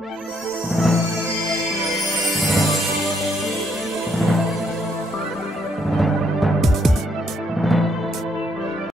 you